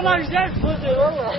Ulan güzel pozu valla.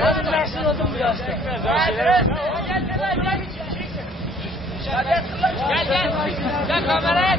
Hadi nasıl oldum biraz? Gel gel. Gel kameraya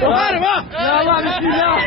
Koparım ha. Ya Allah bismillah.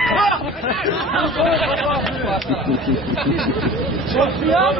Çok iyi abi.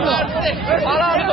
Vallahi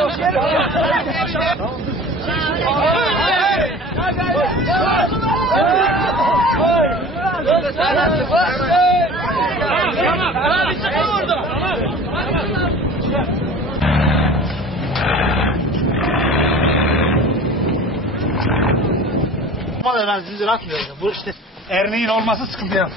ben zincir atmıyorum. Bu işte erneğin olması sıkıntı yok.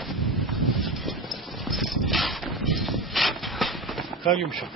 Kar yumuşak.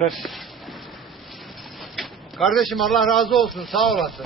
Kardeşim Allah razı olsun. Sağ olasın.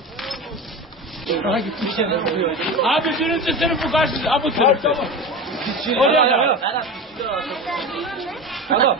Abi birinci sınıf bu karşı. Abi bu sınıf. Oraya da. Tamam.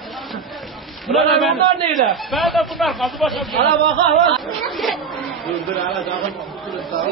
Bunlar. Bunlar neyle? Ben de bunlar kazı başım. Ana bak ha.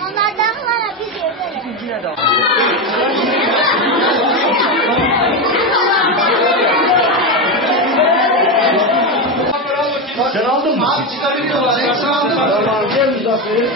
Onlardan var bir de. Sen aldın mı? Abi çıkarıyorlar. Hepsini aldın mı? Tamam. Gel Muzaffer'i.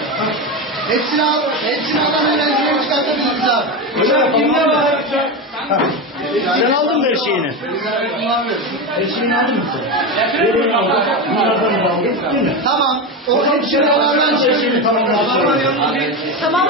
Hepsini al. Hepsini alan öğrencileri çıkartabiliriz abi. Hocam kimde var? Sen aldın mı her şeyini? Her şeyini aldın mı sen? Aldın? Bunlardan mı aldın? Değil mi? Tamam. O hepsini alandan Her şeyini tamamlarsın. Tamam.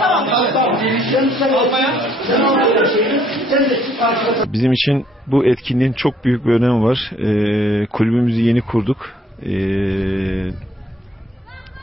Tamam. Tamam. Sen sen almaya. Sen aldın her şeyini. Sen de karşıda Bizim için bu etkinliğin çok büyük bir önemi var. Ee, kulübümüzü yeni kurduk. Ee,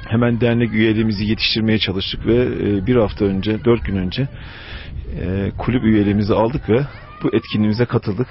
hemen dernek üyeliğimizi yetiştirmeye çalıştık ve e, bir hafta önce, dört gün önce e, kulüp üyeliğimizi aldık ve bu etkinliğimize katıldık.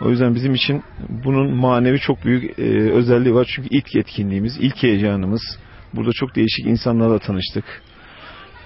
O yüzden bizim için bunun manevi çok büyük e, özelliği var. Çünkü ilk etkinliğimiz, ilk heyecanımız. Burada çok değişik insanlarla tanıştık.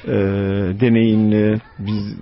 E, deneyimli, biz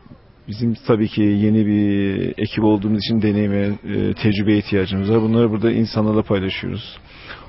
Bizim tabii ki yeni bir ekip olduğumuz için deneyime, e, tecrübeye ihtiyacımız var. Bunları burada insanlarla paylaşıyoruz.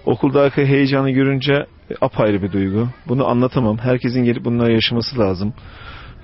Okuldaki heyecanı görünce e, apayrı bir duygu. Bunu anlatamam. Herkesin gelip bunları yaşaması lazım.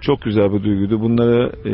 Çok güzel bir duyguydu. Bunları e,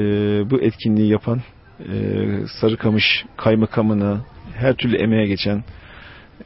bu etkinliği yapan e, Sarıkamış kaymakamına, her türlü emeğe geçen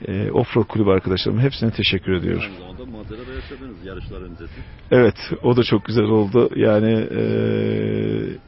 e, Offroad Kulübü arkadaşlarıma hepsine teşekkür ediyorum. Da yaşadınız yarışlar öncesi. Evet, o da çok güzel oldu. Yani e,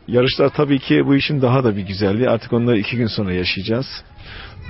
yarışlar tabii ki bu işin daha da bir güzelliği. Artık onları iki gün sonra yaşayacağız.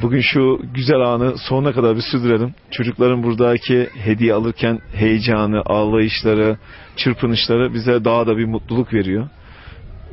Bugün şu güzel anı sonuna kadar bir sürdürelim. Çocukların buradaki hediye alırken heyecanı, ağlayışları, çırpınışları bize daha da bir mutluluk veriyor.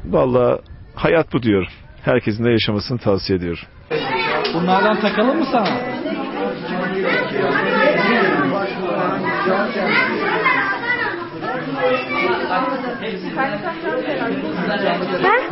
Vallahi hayat bu diyorum. Herkesin de yaşamasını tavsiye ediyorum. Bunlardan takalım mı sana?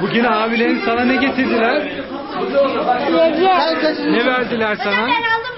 Bugün abilerin sana ne getirdiler? Ne verdiler sana?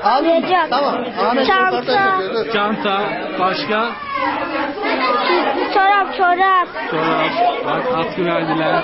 Almayacağım. Tamam. Ahmet Çanta. Dur. Çanta, başka çorap, çorap. çorap, bak atkı verdiler.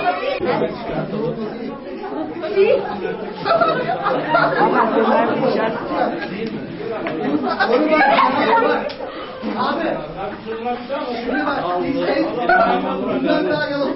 Bundan daha yol.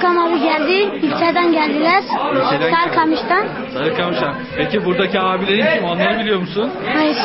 Kaymakam abi geldi. İlçeden geldiler. İlçeden Sarkamış'tan. Sarıkamış'a. Peki buradaki abilerin kim? Onları biliyor musun? Hayır.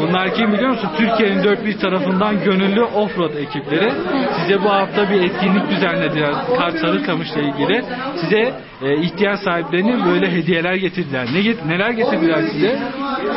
Bunlar kim biliyor musun? Türkiye'nin dört bir tarafından gönüllü offroad ekipleri. Size bu hafta bir etkinlik düzenlediler. Kar Sarıkamış'la ilgili. Size e, ihtiyaç sahiplerine böyle hediyeler getirdiler. Ne get- neler getirdiler size?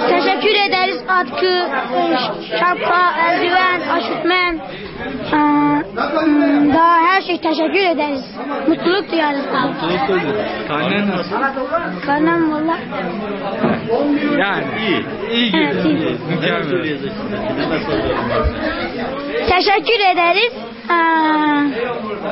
Teşekkür ederiz. Atkı, şapka, eldiven, aşırtmen. Hmm, Daha her şey teşekkür ederiz. Mutluluk duyarız. Mutluluk duydum. Karnen nasıl? Karnım valla. Yani iyi. İyi gibi. Evet, iyi. Mükemmel. Teşekkür ederiz. E,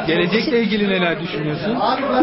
Gelecekle ilgili neler düşünüyorsun?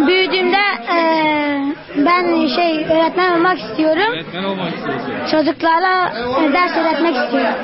büyüdüğümde e, ben Ben şey öğretmen olmak istiyorum. Öğretmen olmak istiyorsun. Çocuklara e, ders öğretmek istiyorum.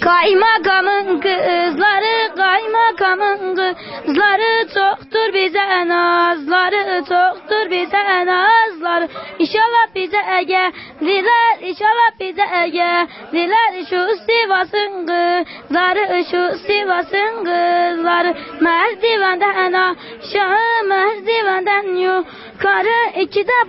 Kaymakamın kızları, kaymakamın kızları çoktur bize nazları, çoktur bize nazları. İnşallah bize gelirler, inşallah bize gelirler. Şu Sivas'ın kızları, şu Sivas'ın kızları. Merdivenden aşağı, merdivenden yukarı. İki de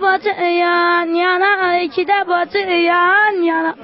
batı yan yana, iki de batı yan yana.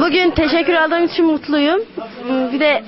Bugün teşekkür aldığım için mutluyum. Bir de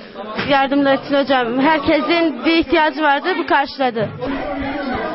yardımlar için hocam. Herkesin bir ihtiyacı vardı, bu karşıladı.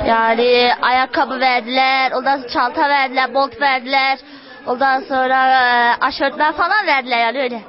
Yani ayakkabı verdiler, ondan sonra çanta verdiler, bot verdiler. Ondan sonra e, aşörtler falan verdiler yani öyle.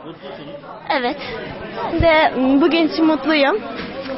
Evet. De bugün için mutluyum.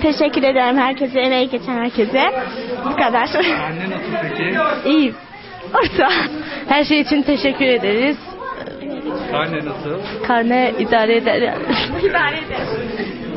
Teşekkür ederim herkese, emeği geçen herkese. Bu kadar. Anne nasıl peki? İyi. Orta. Her şey için teşekkür ederiz. Karne nasıl? Karne idare eder yani. idare eder.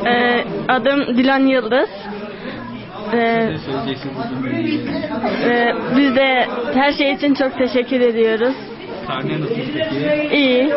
Ee, adım Dilan Yıldız. Ee, e, biz de her şey için çok teşekkür ediyoruz. Karne nasıl peki? İyi.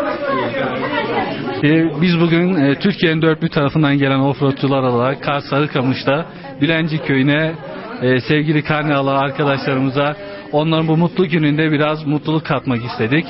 Ee, Biz bugün e, Türkiye'nin dört bir tarafından gelen offroadçular olarak Kars Sarıkamış'ta Bilenci Köyü'ne e, sevgili karnalı arkadaşlarımıza onların bu mutlu gününde biraz mutluluk katmak istedik.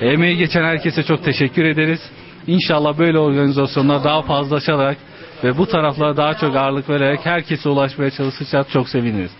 Emeği geçen herkese çok teşekkür ederiz. İnşallah böyle organizasyonlar daha fazlaşarak ve bu taraflara daha çok ağırlık vererek herkese ulaşmaya çalışacağız. Çok seviniriz.